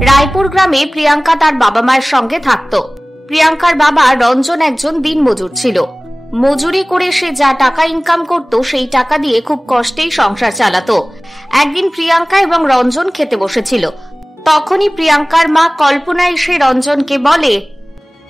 রায়পুর গ্রামে প্রিয়াঙ্কা তার বাবা মায়ের সঙ্গে থাকত। প্রিয়াঙ্কার বাবা রঞ্জন একজন দিনমজুর ছিল। মজুরি করে সে যা টাকা ইনকাম করত, সেই টাকা দিয়ে খুব কষ্টেই সংসার চালাতো। একদিন প্রিয়াঙ্কা এবং রঞ্জন খেতে বসেছিল। তখনই প্রিয়াঙ্কার মা কল্পনা এসে রঞ্জনকে বলে,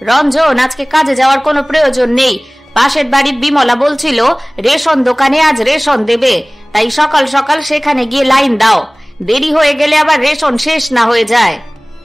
রঞ্জন, আজকে কাজে যাওয়ার কোনো প্রয়োজন নেই। পাশের বাড়ির বিমলা বলছিল, রেশন দোকানে আজ রেশন দেবে। তাই সকাল সকাল সেখানে গিয়ে লাইন দাও। দেরি হয়ে গেলে আবার রেশন শেষ না হয়ে যায়।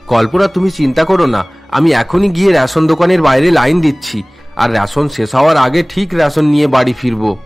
কল্পনা তুমি চিন্তা করো না। আমি এখনই গিয়ে রেশন দোকানের বাইরে লাইন দিচ্ছি। আর রেশন শেষ হওয়ার আগে ঠিক রেশন নিয়ে বাড়ি ফিরবো।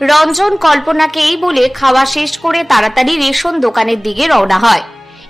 রঞ্জন কল্পনাকে এই বলে খাওয়া শেষ করে তাড়াতাড়ি রেশন দোকানের দিকে রওনা হয়।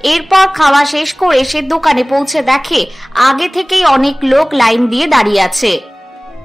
এরপর খাওয়া শেষ করে সে দোকানে পৌঁছে দেখে আগে থেকেই অনেক লোক লাইন দিয়ে দাঁড়িয়ে আছে।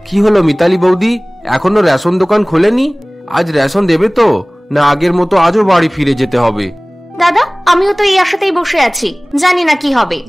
কি হলো মিতালি বৌদি? এখনও রেশন দোকান খোলেনি? আজ রেশন দেবে তো? না আগের মতো আজও বাড়ি ফিরে যেতে হবে। দাদা আমিও তো এই আশাতেই বসে আছি। জানি না কি হবে।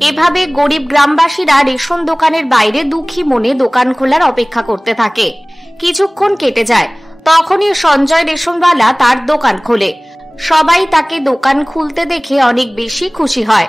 এভাবে গরিব গ্রামবাসীরা রেশন দোকানের বাইরে দুঃখী মনে দোকান খোলার অপেক্ষা করতে থাকে। কিছুক্ষণ কেটে যায়। তখনই সঞ্জয় রেশনওয়ালা তার দোকান খোলে। সবাই তাকে দোকান খুলতে দেখে অনেক বেশি খুশি হয়।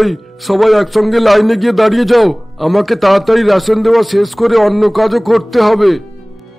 এই সবাই একসঙ্গে লাইনে গিয়ে দাঁড়িয়ে যাও। আমাকে তাড়াতাড়ি রেশন দেওয়া শেষ করে অন্য কাজও করতে হবে।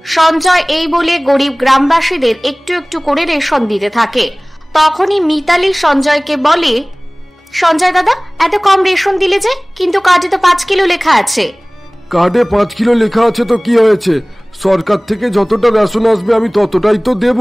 সঞ্জয় এই বলে গরিব গ্রামবাসীদের একটু একটু করে রেশন দিতে থাকে। তখনই মিতালি সঞ্জয়কে বলে সঞ্জয় দাদা এত কম রেশন দিলে যে কিন্তু কার্ডে তো পাঁচ কিলো লেখা আছে। কার্ডে পাঁচ কিলো লেখা আছে তো কি হয়েছে? সরকার থেকে যতটা রেশন আসবে আমি ততটাই তো দেব।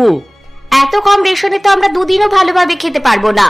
এত কম রেশনে তো আমরা দুদিনও ভালোভাবে খেতে পারব না।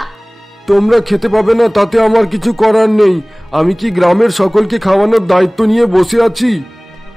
তোমরা খেতে পাবে না তাতে আমার কিছু করার নেই। আমি কি গ্রামের সকলকে খাওয়ানোর দায়িত্ব নিয়ে বসে আছি?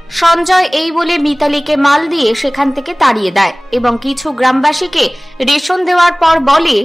সঞ্জয় এই বলে মিতালিকে মাল দিয়ে সেখান থেকে তাড়িয়ে দেয় এবং কিছু গ্রামবাসীকে রেশন দেওয়ার পর বলে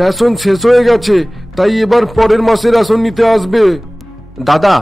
রেশন শেষ হয়ে গেছে তাই এবার পরের মাসে রেশন নিতে আসবে। দাদা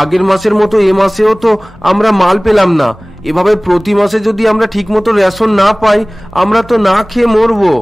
আগের মাসের মতো এ মাসেও তো আমরা মাল পেলাম না। এভাবে প্রতি মাসে যদি আমরা ঠিকমতো রেশন না পাই আমরা তো না খেয়ে মরবো।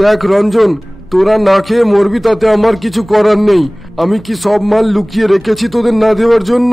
দেখ রঞ্জন তোরা না খেয়ে মরবি তাতে আমার কিছু করার নেই। আমি কি সব মাল লুকিয়ে রেখেছি তোদের না দেওয়ার জন্য?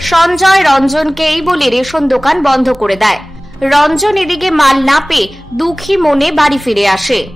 সঞ্জয় রঞ্জনকে এই বলে রেশন দোকান বন্ধ করে দেয়। রঞ্জন এদিকে মাল না পেয়ে দুঃখী মনে বাড়ি ফিরে আসে।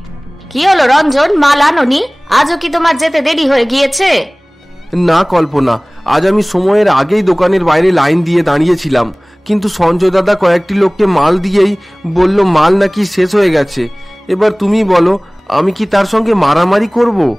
কি হলো রঞ্জন? মাল আনোনি? আজও কি তোমার যেতে দেরি হয়ে গিয়েছে? না, কল্পনা। আজ আমি সময়ের আগেই দোকানের বাইরে লাইন দিয়ে দাঁড়িয়েছিলাম। কিন্তু সঞ্জয় দাদা কয়েকটি লোককে মাল দিয়েই বলল, মাল নাকি শেষ হয়ে গেছে। এবার তুমি বলো, আমি কি তার সঙ্গে মারামারি করব?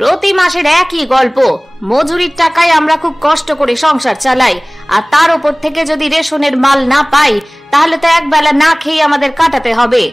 প্রতি মাসের একই গল্প। মজুরির টাকায় আমরা খুব কষ্ট করে সংসার চালাই। আর তার উপর থেকে যদি রেশনের মাল না পাই, তাহলে তো একবেলা না খেয়ে আমাদের কাটাতে হবে।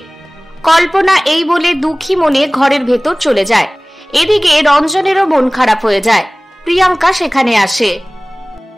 কল্পনা এই বলে দুঃখী মনে ঘরের ভেতর চলে যায়। এদিকে রঞ্জনেরও মন খারাপ হয়ে যায়। প্রিয়াঙ্কা সেখানে আসে।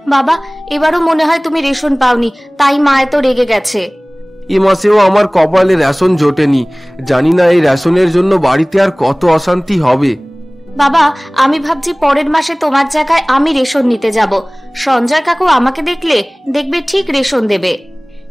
বাবা, এবারও মনে হয় তুমি রেশন পাওনি, তাই মা এত রেগে গেছে। এ মাসেও আমার কপালে রেশন জোটেনি। জানি না এই রেশনের জন্য বাড়িতে আর কত অশান্তি হবে। বাবা, আমি ভাবছি পরের মাসে তোমার জায়গায় আমি রেশন নিতে যাব। সঞ্জয় কাকু আমাকে দেখলে দেখবে ঠিক রেশন দেবে।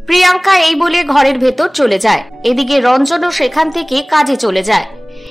প্রিয়াঙ্কা এই বলে ঘরের ভেতর চলে যায়। এদিকে রঞ্জনও সেখান থেকে কাজে চলে যায়।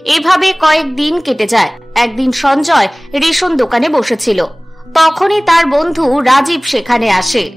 এভাবে কয়েকদিন কেটে যায়। একদিন সঞ্জয় রেশন দোকানে বসেছিল। তখনই তার বন্ধু রাজীব সেখানে আসে।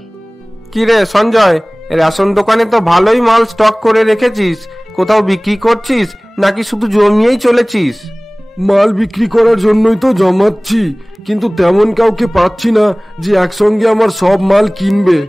কি রে সঞ্জয়, রেশন দোকানে তো ভালোই মাল স্টক করে রেখেছিস। কোথাও বিক্রি করছিস নাকি শুধু জমিয়েই চলেছিস? মাল বিক্রি করার জন্যই তো জমাচ্ছি কিন্তু তেমন কাউকে পাচ্ছি না যে একসঙ্গে আমার সব মাল কিনবে।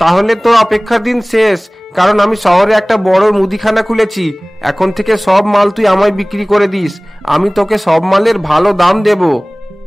তাহলে তো অপেক্ষার দিন শেষ কারণ আমি শহরে একটা বড় মুদিখানা খুলেছি। এখন থেকে সব মাল তুই আমায় বিক্রি করে দিস আমি তোকে সব মালের ভালো দাম দেব।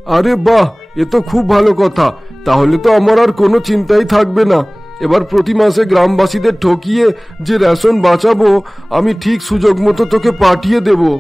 আরে বাহ এ তো খুব ভালো কথা। তাহলে তো আমার আর কোনো চিন্তাই থাকবে না। এবার প্রতি মাসে গ্রামবাসীদের ঠকিয়ে যে রেশন বাঁচাবো আমি ঠিক সুযোগ মতো তোকে পাঠিয়ে দেব।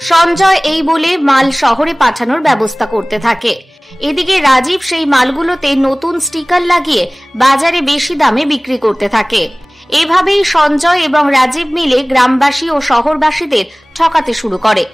সঞ্জয় এই বলে মাল শহরে পাঠানোর ব্যবস্থা করতে থাকে। এদিকে রাজীব সেই মালগুলোতে নতুন স্টিকার লাগিয়ে বাজারে বেশি দামে বিক্রি করতে থাকে। এভাবেই সঞ্জয় এবং রাজীব মিলে গ্রামবাসী ও শহরবাসীদের ঠকাতে শুরু করে।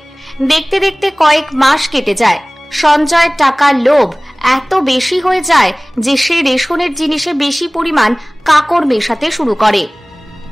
দেখতে দেখতে কয়েক মাস কেটে যায়। সঞ্জয়ের টাকার লোভ এত বেশি হয়ে যায় যে সে রেশনের জিনিসে বেশি পরিমাণ কাকড় মেশাতে শুরু করে।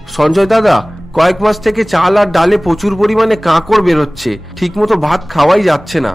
সঞ্জয় দাদা কয়েক মাস থেকে চাল আর ডালে প্রচুর পরিমাণে কাঁকড় বেরোচ্ছে। ঠিকমতো ভাত খাওয়াই যাচ্ছে না।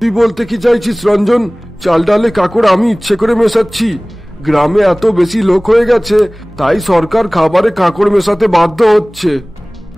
তুই বলতে কি চাইছিস রঞ্জন? চাল ডালে কাকড় আমি ইচ্ছে করে মেশাচ্ছি। গ্রামে এত বেশি লোক হয়ে গেছে তাই সরকার খাবারে কাকড় মেশাতে বাধ্য হচ্ছে।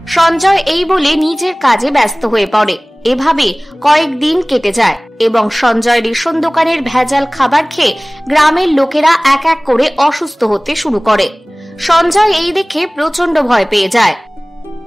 সঞ্জয় এই বলে নিজের কাজে ব্যস্ত হয়ে পড়ে। এভাবে কয়েকদিন কেটে যায় এবং সঞ্জয় রেশন দোকানের ভেজাল খাবার খেয়ে গ্রামের লোকেরা এক এক করে অসুস্থ হতে শুরু করে। সঞ্জয় এই দেখে প্রচণ্ড ভয় পেয়ে যায়।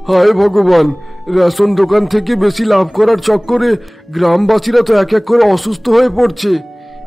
হায় ভগবান রেশন দোকান থেকে বেশি লাভ করার চক্করে গ্রামবাসীরা তো এক এক করে অসুস্থ হয়ে পড়ছে।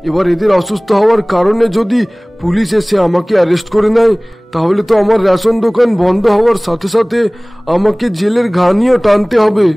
এবার এদের অসুস্থ হওয়ার কারণে যদি পুলিশ এসে আমাকে অ্যারেস্ট করে নেয় তাহলে তো আমার রেশন দোকান বন্ধ হওয়ার সাথে সাথে আমাকে জেলের ঘানিও টানতে হবে।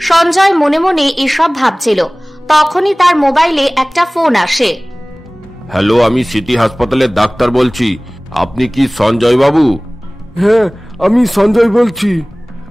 সঞ্জয় মনে মনে এসব ভাবছিল। তখনই তার মোবাইলে একটা ফোন আসে। হ্যালো আমি সিটি হাসপাতালের ডাক্তার বলছি। আপনি কি সঞ্জয় বাবু হ্যাঁ আমি সঞ্জয় বলছি।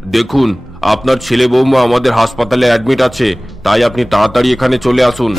দেখুন আপনার ছেলে বৌমা আমাদের হাসপাতালে অ্যাডমিট আছে তাই আপনি তাড়াতাড়ি এখানে চলে আসুন।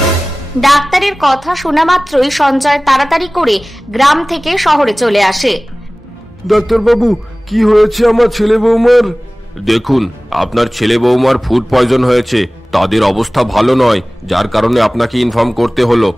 ডাক্তারের কথা শোনা মাত্রই সঞ্জয় তাড়াতাড়ি করে গ্রাম থেকে শহরে চলে আসে। ডাক্তারবাবু কি হয়েছে আমার ছেলে বৌমার? দেখুন আপনার ছেলে বৌমার ফুড পয়জন হয়েছে তাদের অবস্থা ভালো নয় যার কারণে আপনাকে ইনফর্ম করতে হলো।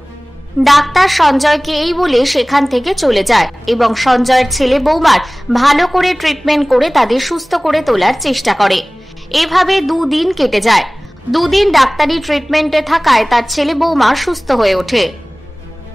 ডাক্তার সঞ্জয়কে এই বলে সেখান থেকে চলে যায় এবং সঞ্জয়ের ছেলে বৌমার ভালো করে ট্রিটমেন্ট করে তাদের সুস্থ করে তোলার চেষ্টা করে। এভাবে দুদিন কেটে যায়। দুদিন ডাক্তারি ট্রিটমেন্টে থাকায় তার ছেলে বৌমা সুস্থ হয়ে ওঠে।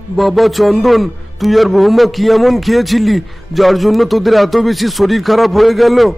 বাবা চন্দন তুই আর বৌমা কি এমন খেয়েছিলি যার জন্য তোদের এত বেশি শরীর খারাপ হয়ে গেল?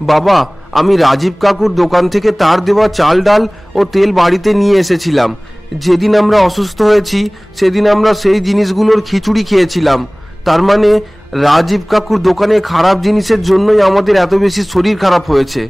বাবা আমি রাজীব কাকুর দোকান থেকে তার দেওয়া চাল ডাল ও তেল বাড়িতে নিয়ে এসেছিলাম। যেদিন আমরা অসুস্থ হয়েছি সেদিন আমরা সেই জিনিসগুলোর খিচুড়ি খেয়েছিলাম। তার মানে রাজীব কাকুর দোকানে খারাপ জিনিসের জন্যই আমাদের এত বেশি শরীর খারাপ হয়েছে।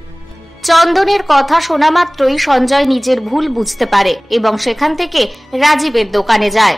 চন্দনের কথা শোনা মাত্রই সঞ্জয় নিজের ভুল বুঝতে পারে এবং সেখান থেকে রাজীবের দোকানে যায়।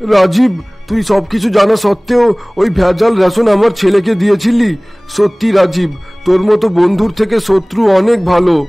রাজীব তুই সবকিছু জানা সত্ত্বেও ওই ভেজাল রেশন আমার ছেলেকে দিয়েছিলি? সত্যি রাজীব তোর মতো বন্ধুর থেকে শত্রু অনেক ভালো।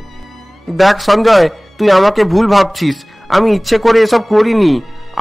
দেখ সঞ্জয় তুই আমাকে ভুল ভাবছিস। আমি ইচ্ছে করে এসব করিনি।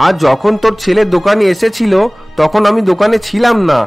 আর যখন তোর ছেলে দোকানে এসেছিল তখন আমি দোকানে ছিলাম না।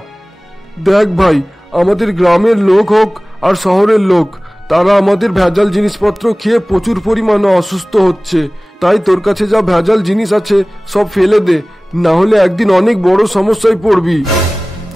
দেখ ভাই আমাদের গ্রামের লোক হোক আর শহরের লোক তারা আমাদের ভেজাল জিনিসপত্র খেয়ে প্রচুর পরিমাণে অসুস্থ হচ্ছে। তাই তোর কাছে যা ভেজাল জিনিস আছে সব ফেলে দে না হলে একদিন অনেক বড় সমস্যায় পড়বি।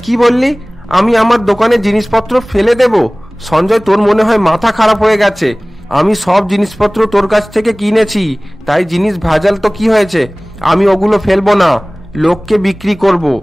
কি বললি? আমি আমার দোকানে জিনিসপত্র ফেলে দেব? সঞ্জয় তোর মনে হয় মাথা খারাপ হয়ে গেছে। আমি সব জিনিসপত্র তোর কাছ থেকে কিনেছি তাই জিনিস ভেজাল তো কি হয়েছে? আমি ওগুলো ফেলব না লোককে বিক্রি করব।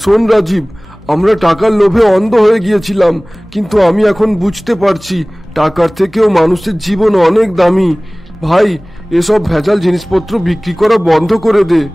শোন রাজীব আমরা টাকার লোভে অন্ধ হয়ে গিয়েছিলাম কিন্তু আমি এখন বুঝতে পারছি টাকার থেকেও মানুষের জীবন অনেক দামি। ভাই এসব ভেজাল জিনিসপত্র বিক্রি করা বন্ধ করে দে।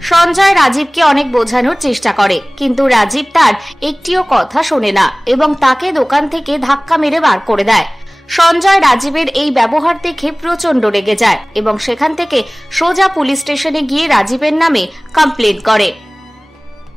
সঞ্জয় রাজীবকে অনেক বোঝানোর চেষ্টা করে কিন্তু রাজীব তার একটিও কথা শোনে না এবং তাকে দোকান থেকে ধাক্কা মেরে বার করে দেয়। সঞ্জয় রাজীবের এই ব্যবহার দেখে প্রচণ্ড রেগে যায় এবং সেখান থেকে সোজা পুলিশ স্টেশনে গিয়ে রাজীবের নামে কমপ্লেন করে।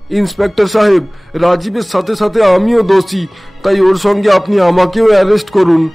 ইন্সপেক্টর সাহেব রাজীবের সাথে সাথে আমিও দোষী তাই ওর সঙ্গে আপনি আমাকেও অ্যারেস্ট করুন।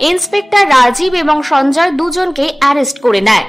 ইন্সপেক্টর রাজীব এবং সঞ্জয় দুজনকে অ্যারেস্ট করে নেয়।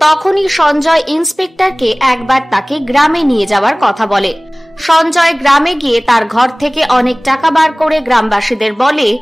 তখনই সঞ্জয় ইন্সপেক্টরকে একবার তাকে গ্রামে নিয়ে যাওয়ার কথা বলে। সঞ্জয় গ্রামে গিয়ে তার ঘর থেকে অনেক টাকা বার করে গ্রামবাসীদের বলে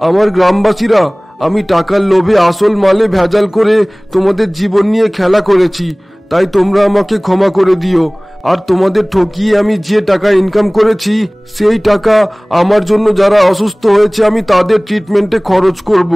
আমার গ্রামবাসীরা, আমি টাকার লোভে আসল মালে ভেজাল করে তোমাদের জীবন নিয়ে খেলা করেছি। তাই তোমরা আমাকে ক্ষমা করে দিও। আর তোমাদের ঠকিয়ে আমি যে টাকা ইনকাম করেছি, সেই টাকা আমার জন্য যারা অসুস্থ হয়েছে, আমি তাদের ট্রিটমেন্টে খরচ করব।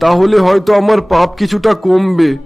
তাহলে হয়তো আমার পাপ কিছুটা কমবে।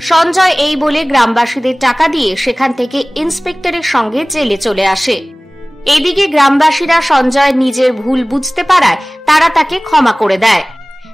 সঞ্জয় এই বলে গ্রামবাসীদের টাকা দিয়ে সেখান থেকে ইন্সপেক্টরের সঙ্গে জেলে চলে আসে। এদিকে গ্রামবাসীরা সঞ্জয় নিজের ভুল বুঝতে পারায় তারা তাকে ক্ষমা করে দেয়।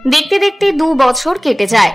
দেখতে দেখতে দু বছর কেটে যায়।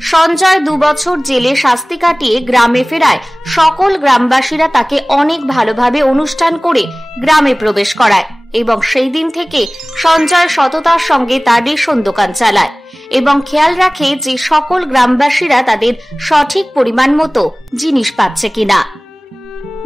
সঞ্জয় দু বছর জেলে শাস্তি কাটিয়ে গ্রামে ফেরায় সকল গ্রামবাসীরা তাকে অনেক ভালোভাবে অনুষ্ঠান করে গ্রামে প্রবেশ করায় এবং সেই দিন থেকে সঞ্জয় সততার সঙ্গে তার রেশন দোকান চালায় এবং খেয়াল রাখে যে সকল গ্রামবাসীরা তাদের সঠিক পরিমাণ মতো জিনিস পাচ্ছে কিনা।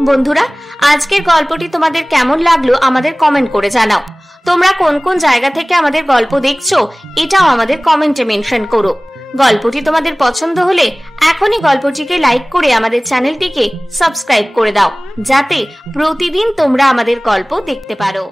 বন্ধুরা, আজকের গল্পটি তোমাদের কেমন লাগল আমাদের কমেন্ট করে জানাও। তোমরা কোন কোন জায়গা থেকে আমাদের গল্প দেখছ, এটাও আমাদের কমেন্টে মেনশন করো। গল্পটি তোমাদের পছন্দ হলে এখনই গল্পটিকে লাইক করে আমাদের চ্যানেলটিকে সাবস্ক্রাইব করে দাও, যাতে প্রতিদিন তোমরা আমাদের গল্প দেখতে পারো।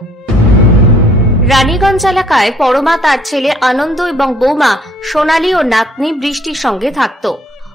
রানীগঞ্জ এলাকায় পরমা তার ছেলে আনন্দ এবং বৌমা সোনালী ও নাতনি বৃষ্টির সঙ্গে থাকত।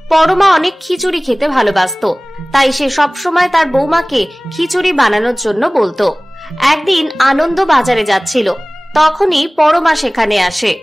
পরমা অনেক খিচুড়ি খেতে ভালোবাসত। তাই সে সবসময় তার বৌমাকে খিচুড়ি বানানোর জন্য বলতো। একদিন আনন্দ বাজারে যাচ্ছিল। তখনই পরমা সেখানে আসে।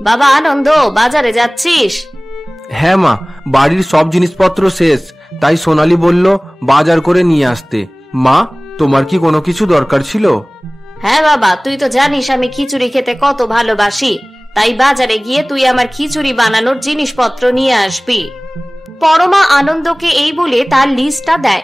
বাবা আনন্দ বাজারে যাচ্ছিস? হ্যাঁ মা বাড়ির সব জিনিসপত্র শেষ। তাই সোনালি বলল বাজার করে নিয়ে আসতে। মা তোমার কি কোনো কিছু দরকার ছিল? হ্যাঁ বাবা তুই তো জানিস আমি খিচুড়ি খেতে কত ভালোবাসি। তাই বাজারে গিয়ে তুই আমার খিচুড়ি বানানোর জিনিসপত্র নিয়ে আসবি। পরমা আনন্দকে এই বলে তার লিস্টটা দেয়।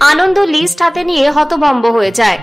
আনন্দ লিস্ট হাতে নিয়ে হতভম্ব হয়ে যায়।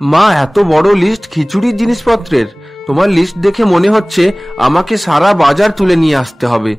মা এত বড় লিস্ট খিচুড়ির জিনিসপত্রের। তোমার লিস্ট দেখে মনে হচ্ছে আমাকে সারা বাজার তুলে নিয়ে আসতে হবে।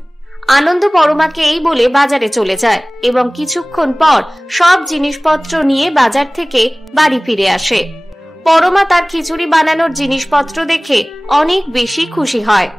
আনন্দ পরমাকে এই বলে বাজারে চলে যায় এবং কিছুক্ষণ পর সব জিনিসপত্র নিয়ে বাজার থেকে বাড়ি ফিরে আসে। পরমা তার খিচুড়ি বানানোর জিনিসপত্র দেখে অনেক বেশি খুশি হয়।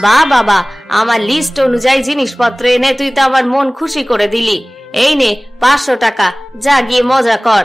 বা বাবা আমার লিস্ট অনুযায়ী জিনিসপত্র এনে তুই তো আমার মন খুশি করে দিলি। এই নে পাঁচশো টাকা যা গিয়ে মজা কর।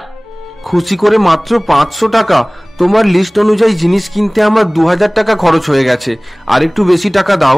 খুশি করে মাত্র পাঁচশো টাকা? তোমার লিস্ট অনুযায়ী জিনিস কিনতে আমার দু হাজার টাকা খরচ হয়ে গেছে। আর একটু বেশি টাকা দাও।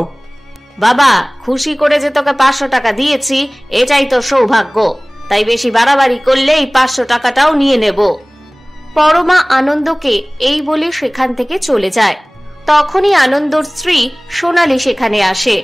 বাবা খুশি করে যে তোকে পাঁচশো টাকা দিয়েছি এটাই তো সৌভাগ্য। তাই বেশি বাড়াবাড়ি করলেই পাঁচশো টাকাটাও নিয়ে নেব। পরমা আনন্দকে এই বলে সেখান থেকে চলে যায়। তখনই আনন্দর স্ত্রী সোনালি সেখানে আসে।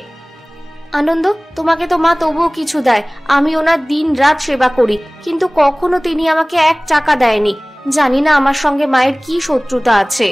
আনন্দ, তোমাকে তো মা তবুও কিছু দেয়। আমি ওনার দিন রাত সেবা করি, কিন্তু কখনো তিনি আমাকে এক টাকা দেয়নি। জানি না আমার সঙ্গে মায়ের কি শত্রুতা আছে।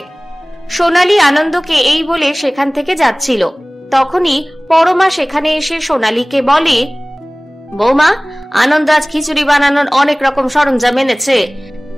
সোনালি আনন্দকে এই বলে সেখান থেকে যাচ্ছিল। তখনই পরমা সেখানে এসে সোনালীকে বলে, বৌমা, আনন্দ আজ খিচুড়ি বানানোর অনেক রকম সরঞ্জাম এনেছে।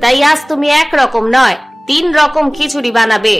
তাই আজ তুমি এক রকম নয়, তিন রকম খিচুড়ি বানাবে।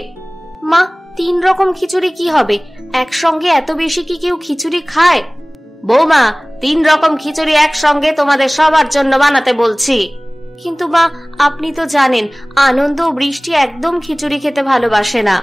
মা, তিন রকম খিচুড়ি কি হবে? একসঙ্গে এত বেশি কি কেউ খিচুড়ি খায়? বৌমা, তিন রকম খিচুড়ি একসঙ্গে তোমাদের সবার জন্য বানাতে বলছি। কিন্তু মা, আপনি তো জানেন, আনন্দ বৃষ্টি একদম খিচুড়ি খেতে ভালোবাসে না।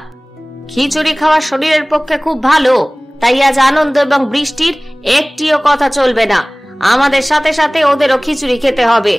খিচুড়ি খাওয়া শরীরের পক্ষে খুব ভালো, তাই আজ আনন্দ এবং বৃষ্টির একটিও কথা চলবে না। আমাদের সাথে সাথে ওদেরও খিচুড়ি খেতে হবে।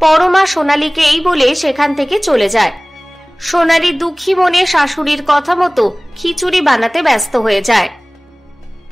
পরমা সোনালীকে এই বলে সেখান থেকে চলে যায়। সোনালী দুঃখী মনে শাশুড়ির কথা মতো খিচুড়ি বানাতে ব্যস্ত হয়ে যায়।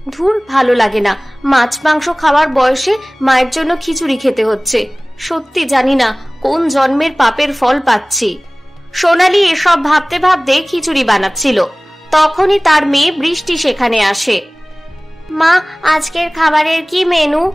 ধুর, ভালো লাগে না। মাছ মাংস খাওয়ার বয়সে মায়ের জন্য খিচুড়ি খেতে হচ্ছে। সত্যি জানি না কোন জন্মের পাপের ফল পাচ্ছি। সোনালি এসব ভাবতে ভাবতে খিচুড়ি বানাচ্ছিল। তখনই তার মেয়ে বৃষ্টি সেখানে আসে। মা, আজকের খাবারের কি মেনু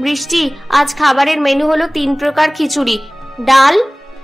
বৃষ্টি, আজ খাবারের মেনু হলো তিন প্রকার খিচুড়ি। ডাল,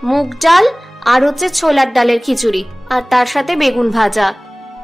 মুগ ডাল, আর হচ্ছে ছোলার ডালের খিচুড়ি, আর তার সাথে বেগুন ভাজা।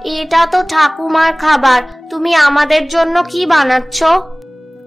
এটা তো ঠাকুমার খাবার, তুমি আমাদের জন্য কি বানাচ্ছ?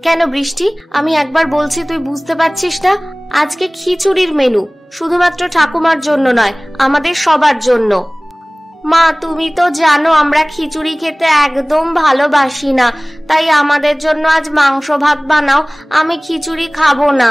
কেন বৃষ্টি? আমি একবার বলছি, তুই বুঝতে পারছিস না? আজকে খিচুড়ির মেনু শুধুমাত্র ঠাকুমার জন্য নয়, আমাদের সবার জন্য। মা, তুমি তো জানো আমরা খিচুড়ি খেতে একদম ভালোবাসি না। তাই আমাদের জন্য আজ মাংস ভাত বানাও, আমি খিচুড়ি খাব না।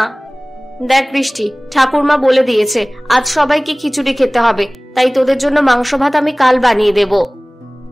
দেখ বৃষ্টি, ঠাকুরমা বলে দিয়েছে, আজ সবাইকে খিচুড়ি খেতে হবে, তাই তোদের জন্য মাংস ভাত আমি কাল বানিয়ে দেব।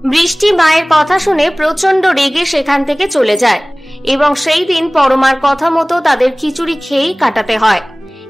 বৃষ্টি মায়ের কথা শুনে প্রচণ্ড রেগে সেখান থেকে চলে যায়, এবং সেই দিন পরমার কথা মতো তাদের খিচুড়ি খেয়েই কাটাতে হয়।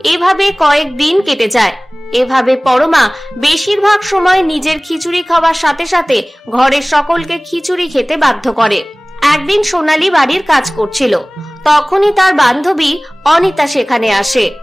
এভাবে কয়েক দিন কেটে যায়। এভাবে পরমা বেশিরভাগ সময় নিজের খিচুড়ি খাওয়ার সাথে সাথে ঘরের সকলকে খিচুড়ি খেতে বাধ্য করে। একদিন সোনালি বাড়ির কাজ করছিল। তখনই তার বান্ধবী অনিতা সেখানে আসে।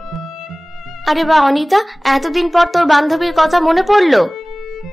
আরে বা, অনিতা, এতদিন পর তোর বান্ধবীর কথা মনে পড়ল?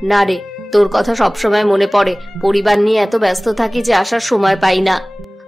না রে, তোর কথা সবসময় মনে পড়ে। পরিবার নিয়ে এত ব্যস্ত থাকি যে আসার সময় পাই না।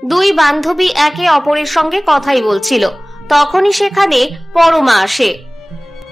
দুই বান্ধবী একে অপরের সঙ্গে কথাই বলছিল। তখনই সেখানে পরমা আসে।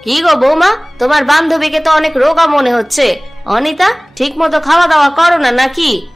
কি গো বৌমা? তোমার বান্ধবীকে তো অনেক রোগা মনে হচ্ছে। অনিতা ঠিক মতো খাওয়া দাওয়া করো না নাকি?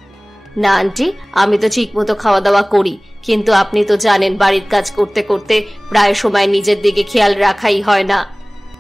না, আন্টি, আমি তো ঠিক মতো খাওয়া দাওয়া করি। কিন্তু আপনি তো জানেন বাড়ির কাজ করতে করতে প্রায় সময় নিজের দিকে খেয়াল রাখাই হয় না।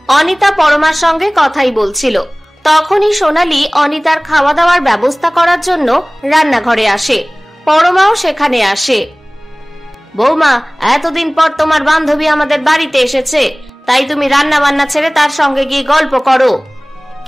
অনিতা পরমার সঙ্গে কথাই বলছিল। তখনই সোনালি অনিতার খাওয়া দাওয়ার ব্যবস্থা করার জন্য রান্নাঘরে আসে। পরমাও সেখানে আসে। বৌমা, এতদিন পর তোমার বান্ধবী আমাদের বাড়িতে এসেছে। তাই তুমি রান্না বান্না ছেড়ে তার সঙ্গে গিয়ে গল্প করো।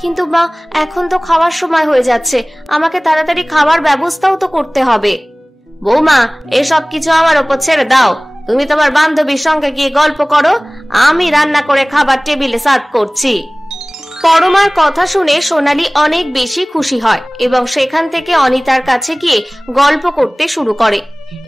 কিন্তু মা এখন তো খাওয়ার সময় হয়ে যাচ্ছে। আমাকে তাড়াতাড়ি খাওয়ার ব্যবস্থাও তো করতে হবে। বৌমা এসব কিছু আমার ওপর ছেড়ে দাও। তুমি তোমার বান্ধবীর সঙ্গে গিয়ে গল্প করো। আমি রান্না করে খাবার টেবিলে সার্ভ করছি। পরমার কথা শুনে সোনালি অনেক বেশি খুশি হয় এবং সেখান থেকে অনিতার কাছে গিয়ে গল্প করতে শুরু করে।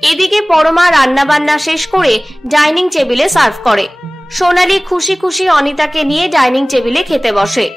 এদিকে পরমা রান্না বান্না শেষ করে ডাইনিং টেবিলে সার্ভ করে। সোনালি খুশি খুশি অনিতাকে নিয়ে ডাইনিং টেবিলে খেতে বসে।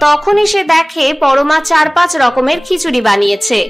তখনই সে দেখে পরমা চার পাঁচ রকমের খিচুড়ি বানিয়েছে।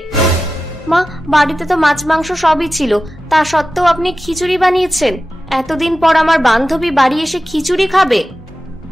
মা, বাড়িতে তো মাছ মাংস সবই ছিল, তা সত্ত্বেও আপনি খিচুড়ি বানিয়েছেন? এতদিন পর আমার বান্ধবী বাড়ি এসে খিচুড়ি খাবে।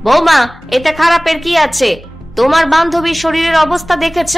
বৌমা, এতে খারাপের কি আছে? তোমার বান্ধবীর শরীরের অবস্থা দেখেছ?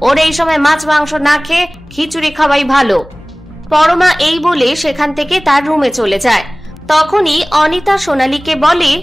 ওর এই সময় মাছ মাংস না খেয়ে খিচুড়ি খাওয়াই ভালো। পরমা এই বলে সেখান থেকে তার রুমে চলে যায়। তখনই অনিতা সোনালীকে বলে,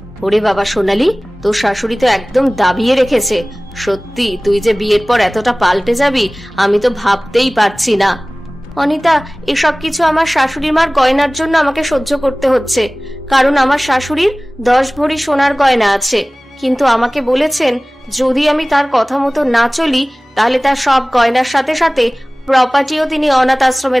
ওরে বাবা সোনালী, তোর শাশুড়ি তো একদম দাবিয়ে রেখেছে। সত্যি, তুই যে বিয়ের পর এতটা পাল্টে যাবি, আমি তো ভাবতেই পারছি না। অনিতা, এসব কিছু আমার শাশুড়ি মার গয়নার জন্য আমাকে সহ্য করতে হচ্ছে। কারণ আমার শাশুড়ির দশ ভরি সোনার গয়না আছে। কিন্তু আমাকে বলেছেন, যদি আমি তার কথা মতো না চলি, তাহলে তার সব গয়নার সাথে সাথে প্রপার্টিও তিনি অনাথ আশ্রমে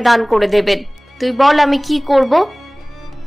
দান করে দেবেন। তুই বল আমি কি করব?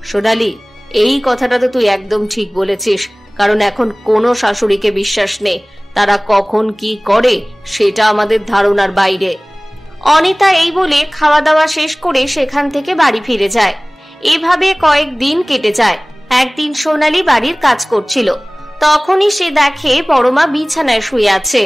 সোনালি, এই কথাটা তো তুই একদম ঠিক বলেছিস, কারণ এখন কোনো শাশুড়িকে বিশ্বাস নেই, তারা কখন কি করে সেটা আমাদের ধারণার বাইরে। অনিতা এই বলে খাওয়া দাওয়া শেষ করে সেখান থেকে বাড়ি ফিরে যায়। এভাবে কয়েকদিন কেটে যায়, একদিন সোনালি বাড়ির কাজ করছিল। তখনই সে দেখে পরমা বিছানায় শুয়ে আছে।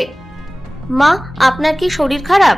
মা, আপনার কি শরীর খারাপ?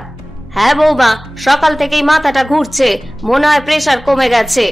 হ্যাঁ বৌমা, সকাল থেকেই মাথাটা ঘুরছে, মনে হয় প্রেশার কমে গেছে।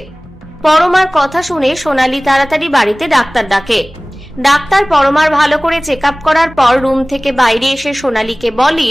পরমার কথা শুনে সোনালি তাড়াতাড়ি বাড়িতে ডাক্তার ডাকে। ডাক্তার পরমার ভালো করে চেক করার পর রুম থেকে বাইরে এসে সোনালিকে বলে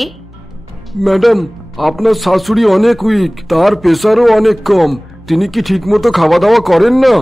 ম্যাডাম আপনার শাশুড়ি অনেক উইক তার প্রেশারও অনেক কম। তিনি কি ঠিকমতো খাওয়া দাওয়া করেন না?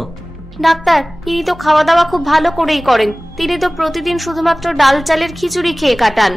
ডাক্তার তিনি তো খাওয়া দাওয়া খুব ভালো করেই করেন। তিনি তো প্রতিদিন শুধুমাত্র ডাল চালের খিচুড়ি খেয়ে কাটান।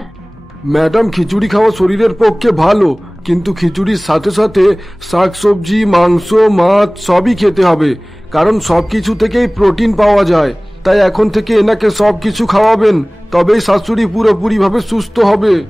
ম্যাডাম খিচুড়ি খাওয়া শরীরের পক্ষে ভালো কিন্তু খিচুড়ির সাথে সাথে শাকসবজি, মাংস, মাছ সবই খেতে হবে, কারণ সব কিছু থেকেই প্রোটিন পাওয়া যায়। তাই এখন থেকে এনাকে সব কিছু খাওয়াবেন, তবেই শাশুড়ি পুরোপুরিভাবে সুস্থ হবে।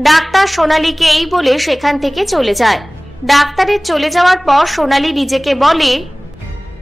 ডাক্তার সোনালীকে এই বলে সেখান থেকে চলে যায়। ডাক্তারের চলে যাওয়ার পর সোনালী নিজেকে বলে,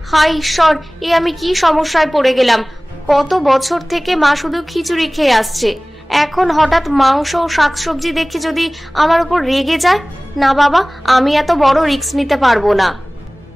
হায় ঈশ্বর, এ আমি কি সমস্যায় পড়ে গেলাম? কত বছর থেকে মা শুধু খিচুড়ি খেয়ে আসছে। এখন হঠাৎ মাংস ও শাকসবজি দেখে যদি আমার উপর রেগে যায়? না বাবা, আমি এত বড় রিস্ক নিতে পারব না।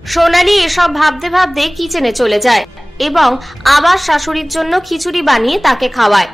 সোনালী এসব ভাবতে ভাবতে কিচেনে চলে যায় এবং আবার শাশুড়ির জন্য খিচুড়ি বানিয়ে তাকে খাওয়ায়।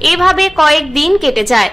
এভাবে কয়েক দিন কেটে যায়।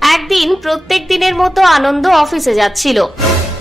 একদিন প্রত্যেক দিনের মতো আনন্দ অফিসে যাচ্ছিল।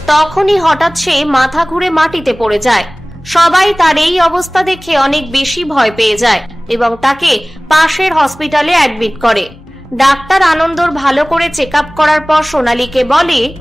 তখনই হঠাৎ সে মাথা ঘুরে মাটিতে পড়ে যায়। সবাই তার এই অবস্থা দেখে অনেক বেশি ভয় পেয়ে যায় এবং তাকে পাশের হসপিটালে অ্যাডমিট করে। ডাক্তার আনন্দর ভালো করে চেক আপ করার পর সোনালীকে বলে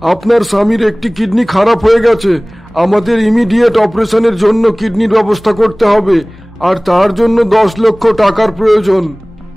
আপনার স্বামীর একটি কিডনি খারাপ হয়ে গেছে। আমাদের ইমিডিয়েট অপারেশনের জন্য কিডনির ব্যবস্থা করতে হবে। আর তার জন্য দশ লক্ষ টাকার প্রয়োজন।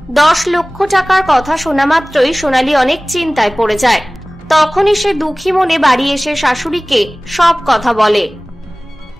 দশ লক্ষ টাকার কথা শোনা মাত্রই সোনালী অনেক চিন্তায় পড়ে যায়। তখনই সে দুঃখী মনে বাড়ি এসে শাশুড়িকে সব কথা বলে।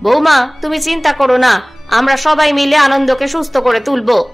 বৌমা তুমি চিন্তা করো না আমরা সবাই মিলে আনন্দকে সুস্থ করে তুলবো।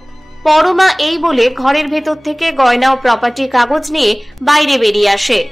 পরমা এই বলে ঘরের ভেতর থেকে গয়না ও প্রপার্টির কাগজ নিয়ে বাইরে বেরিয়ে আসে।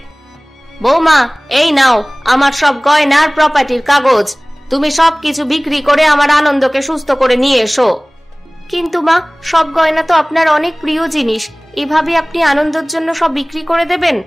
বৌমা, এই নাও, আমার সব গয়না আর প্রপার্টির কাগজ। তুমি সব কিছু বিক্রি করে আমার আনন্দকে সুস্থ করে নিয়ে এসো। কিন্তু মা, সব গয়না তো আপনার অনেক প্রিয় জিনিস। এভাবে আপনি আনন্দের জন্য সব বিক্রি করে দেবেন?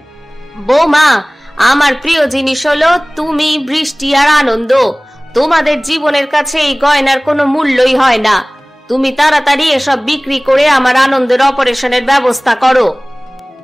বৌমা, আমার প্রিয় জিনিস হলো তুমি, বৃষ্টি আর আনন্দ। তোমাদের জীবনের কাছে এই গয়নার কোনো মূল্যই হয় না। তুমি তাড়াতাড়ি এসব বিক্রি করে আমার আনন্দের অপারেশনের ব্যবস্থা করো।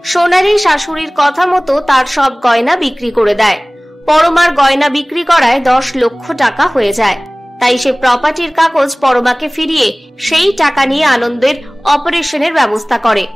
সোনারি শাশুড়ির কথা মতো তার সব গয়না বিক্রি করে দেয়। পরমার গয়না বিক্রি করায় দশ লক্ষ টাকা হয়ে যায়। তাই সে প্রপার্টির কাগজ পরমাকে ফিরিয়ে সেই টাকা নিয়ে আনন্দের অপারেশনের ব্যবস্থা করে।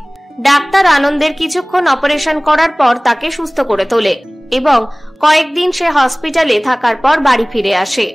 ডাক্তার আনন্দের কিছুক্ষণ অপারেশন করার পর তাকে সুস্থ করে তোলে এবং কয়েকদিন সে হসপিটালে থাকার পর বাড়ি ফিরে আসে।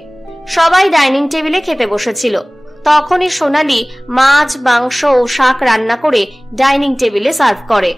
সবাই ডাইনিং টেবিলে খেতে বসেছিল। তখনই সোনালি মাছ, মাংস ও শাক রান্না করে ডাইনিং টেবিলে সার্ভ করে।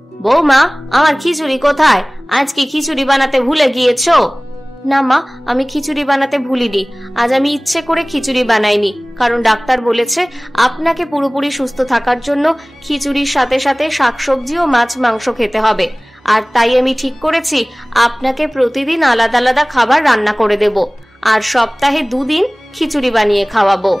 বৌমা, আমার খিচুড়ি কোথায়? আজকে খিচুড়ি বানাতে ভুলে গিয়েছো? না মা, আমি খিচুড়ি বানাতে ভুলিনি। আজ আমি ইচ্ছে করে খিচুড়ি বানাইনি, কারণ ডাক্তার বলেছে আপনাকে পুরোপুরি সুস্থ থাকার জন্য খিচুড়ির সাথে সাথে শাকসবজি ও মাছ, মাংস খেতে হবে। আর তাই আমি ঠিক করেছি, আপনাকে প্রতিদিন আলাদা আলাদা খাবার রান্না করে দেব। আর সপ্তাহে দুদিন খিচুড়ি বানিয়ে খাওয়াবো।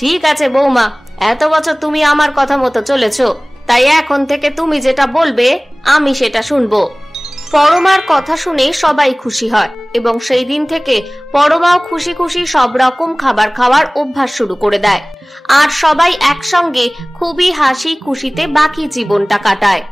ঠিক আছে, বৌমা। এত বছর তুমি আমার কথা মতো চলেছো, তাই এখন থেকে তুমি যেটা বলবে, আমি সেটা শুনব। পরমার কথা শুনে সবাই খুশি হয়, এবং সেই দিন থেকে পরমাও খুশি খুশি সব রকম খাবার খাওয়ার অভ্যাস শুরু করে দেয়। আর সবাই একসঙ্গে খুবই হাসি খুশিতে বাকি জীবনটা কাটায়।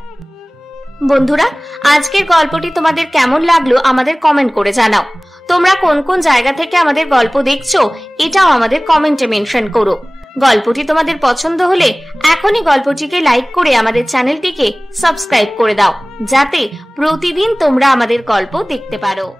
বন্ধুরা, আজকের গল্পটি তোমাদের কেমন লাগল আমাদের কমেন্ট করে জানাও। তোমরা কোন কোন জায়গা থেকে আমাদের গল্প দেখছ, এটাও আমাদের কমেন্টে মেনশন করো। গল্পটি তোমাদের পছন্দ হলে এখনই গল্পটিকে লাইক করে আমাদের চ্যানেলটিকে সাবস্ক্রাইব করে দাও, যাতে প্রতিদিন তোমরা আমাদের গল্প দেখতে পারো।